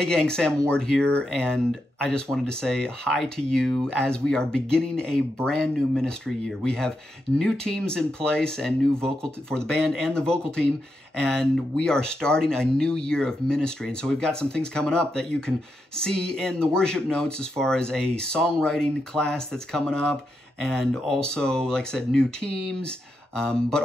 Hey gang, Sam Ward here, and I just wanted to say hi to you as we are beginning a brand new ministry year. We have new teams in place and new vocal for the band and the vocal team, and we are starting a new year of ministry. And so we've got some things coming up that you can see in the worship notes as far as a songwriting class that's coming up, and also, like I said, new teams. Um, but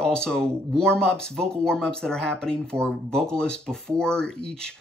also warm-ups, vocal warm-ups that are happening for vocalists before each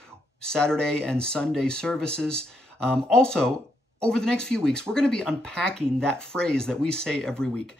Saturday and Sunday services. Um, also, over the next few weeks, we're going to be unpacking that phrase that we say every week.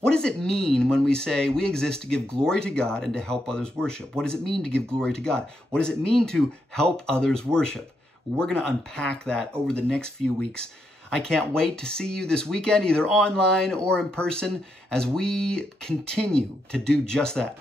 What does it mean when we say we exist to give glory to God and to help others worship? What does it mean to give glory to God? What does it mean to help others worship? We're going to unpack that over the next few weeks. I can't wait to see you this weekend, either online or in person, as we continue to do just that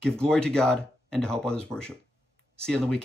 give glory to God and to help others worship. See you on the weekend.